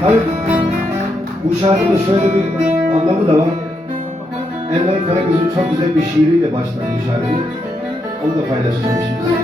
Tabii bu şarkının şöyle bir anlamı da var. Enver Karagöz'ün çok güzel bir şiiriyle başlar bu şarkı. Onu da paylaşacağım şimdi.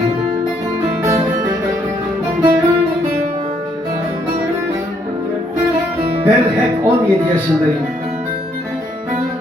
Ben hep 17 yaşındayım.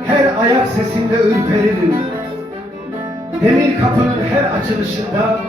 Her ayak sesinde ürperirim. Demir kapının her açılışında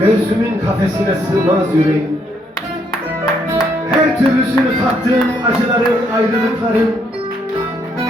göğsümün kafesine sığmaz yüreğim. Her türlüsünü tattığım acıların, ayrılıkların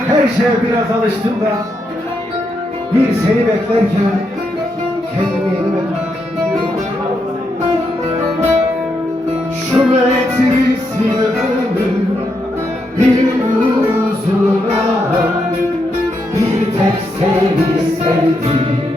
her şeye biraz alıştım da bir seni beklerken kendimi yenemedim. Şu metresin ömür bir uzuna bir tek seni sevdim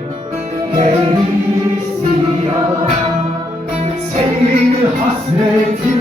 gerisi yalan senin hasretindir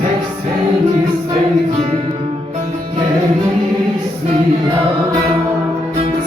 tek seni sevdim gerisi yalan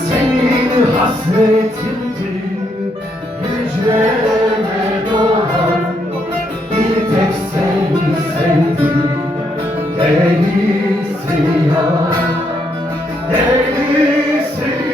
senin hasretindir hücreme doğan. Bir tek seni sevdim gerisi yalan gerisi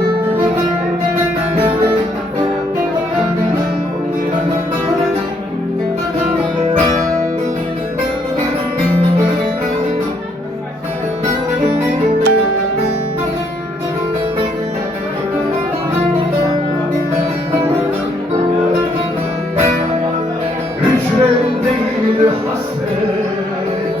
hasretinle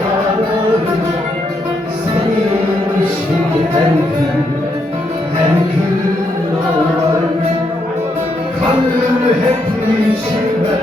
yanarım Senin için her gün, her gün ağlarım Kanım hep içime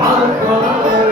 akar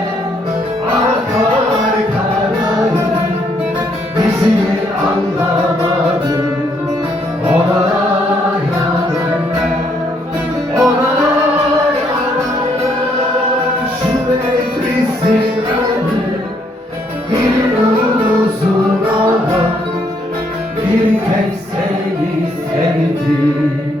Lady,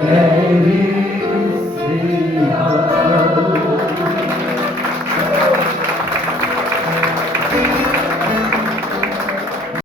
Lady.